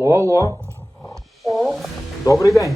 Алло, алло. О, Добрий день.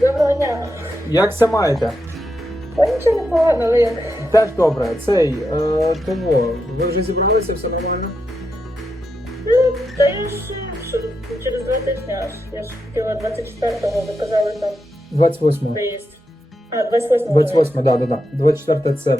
доброго дня. Як це маєте? Ой, нічого не погано, але як? Теж добре. Цей е, того. Ви вже зібралися, все нормально? Ну, та я ж що, через два тижні аж. Я ж хотіла 24-го, ви казали там 28. приїзд. А, 28-го. 28, да, да, да. 24 це,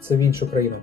це в іншу країну.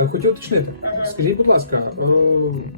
Е, Хотів уточнити. Скажіть, будь ласка, е,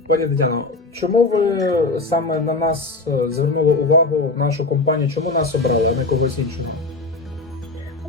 пані Тетяно, чому ви саме на нас е, звернули увагу, нашу компанію? Чому нас обрали, а не когось іншого?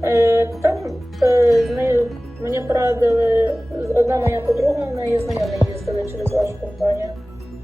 Е, там е, нею мені порадили, одна моя подруга, в неї знайомі їздили через вашу компанію.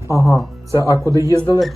Ага, це а куди їздили?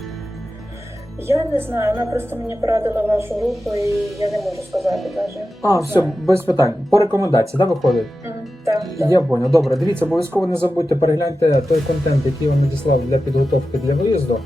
Я не знаю, вона просто мені порадила вашу групу і я не можу сказати навіть. А, все, без питань. По рекомендації, да, виходить? Мгм, Так, так. Я понял. Добре, дивіться, обов'язково не забудьте перегляньте той контент, який я вам надіслав для підготовки для виїзду.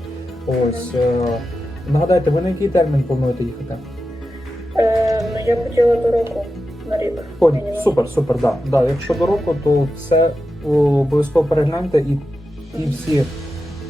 Ось е, нагадайте, ви на який термін плануєте їхати? Е, ну, я хотіла до року на рік. Понял. мінімум. Супер, супер, да. да. Якщо до року, то все о, обов'язково перегляньте і, і всі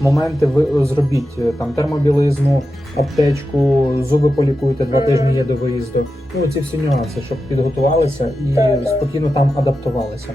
моменти ви зробіть. Е, Там термобілизну, аптечку, зуби полікуйте, два тижні є до виїзду. Ну ці всі нюанси, щоб підготувалися і Так, так. спокійно там адаптувалися.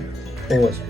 Ось.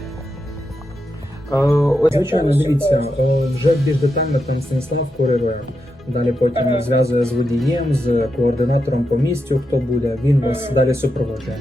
Е, Ось, звичайно, дивіться, е, вже більш детально там Станіслав курирує. Далі потім Ага. зв'язує з водієм, з координатором по місцю, хто буде. Він вас далі супроводжує.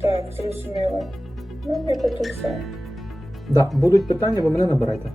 Так, зрозуміло. Ну, я тут все. Да, будуть питання, ви мене набирайте.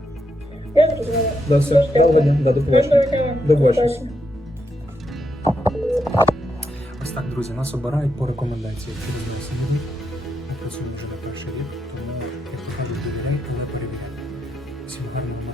Я зрозуміла. Да, все, До доброго да, до побачення. До побачення. побачення. Ось так, друзі, нас обирають по рекомендації через нас. Ми працюємо вже на перший рік, тому як кажуть, довіряйте, але перевіряйте. Всім гарного.